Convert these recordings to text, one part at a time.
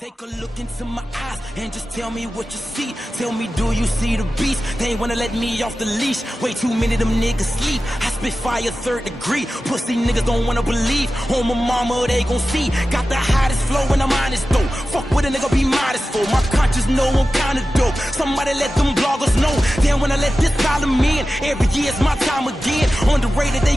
Take a look into my eyes and just tell me what you see. Tell me, do you see the beast? They ain't wanna let me off the leash. Way too many of them niggas sleep. I spit fire third degree. Pussy niggas don't wanna believe. On my mama, they gon' see. Got the hottest flow and I'm honest though. Fuck with a nigga, be modest for. My conscience know I'm kinda dope. Somebody let them bloggers know. Then when I let this problem in, every year's my time again. Underrated, they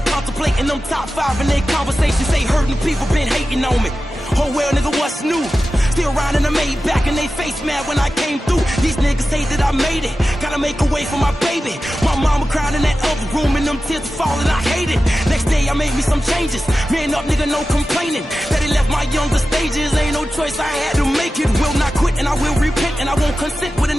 contemplating them top five in their conversations. They hurting people been hating on me. Oh well, nigga, what's new? Still riding a Maybach and they face mad when I came through. These niggas say that I made it. Gotta make a way for my baby. My mama cried in that other room and them tears falling. I hate it. Next day I made me some changes. Man up, nigga, no complaining. That he left my younger stages. Ain't no choice, I had to make it. Will not quit and I will repent and I won't consent with a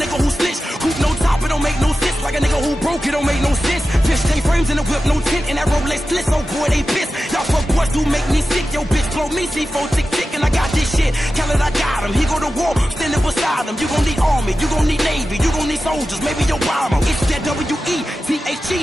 nigga who Like a nigga who broke it don't make no sense. Fish they frames in the whip, no tint and that Rolex glitz. Oh boy, they pissed. Y'all fuck boys do make me sick. Yo, bitch, blow me C4 tick tick and I got this shit. Tell it I got him. He go to war, standing beside him. You gon' need army, you gon' need navy, you gon' need soldiers, maybe Obama. It's that W-E-T-H-E-B-E-S,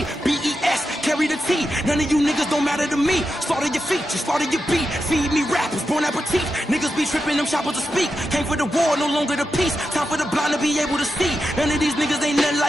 carry the T. None of you niggas don't matter to me. Slaughter your feet, features, slaughter your beat. Feed me rappers, born appetit. Niggas be tripping them shoppers to speak. Came for the war, no longer the peace. Time for the blind to be able to see. None of these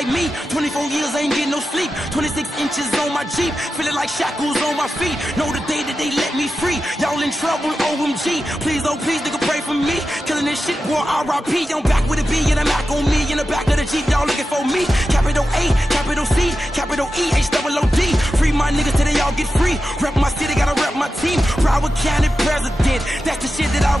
like me. 24 years, I ain't getting no sleep. 26 inches on my Jeep, feeling like shackles on my feet. Know the day that they let me free. Y'all in trouble, OMG. Please, oh please, nigga, pray for me. Killing this shit, boy, R.I.P. I'm back with a B and a Mac on me. In the back of the Jeep, y'all looking for me. Capital A, capital C, capital E, H double O D. Free my niggas till they all get free. Rep my city, gotta rep my team. Broward County president, that's the shit that I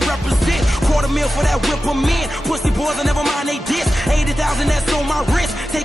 represent. Quarter mil for that whip of men. Pussy boys, I never mind they diss. 80,000, that's on my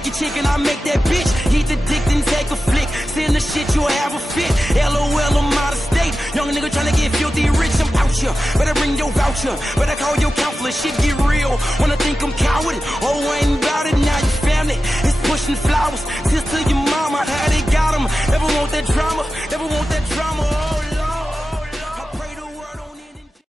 wrist. Your chick and I make that bitch. Eat the dick, then take a flick. Send the shit, you'll have a fit. LOL, I'm out of state. Young nigga tryna get filthy rich, I'm out here. Better bring your voucher. Better call your counselor. Shit get real. Wanna think I'm coward? Oh, I ain't about it. Now your family is pushing flowers. Tears to your mama. How they got 'em. Never want that drama. Never want that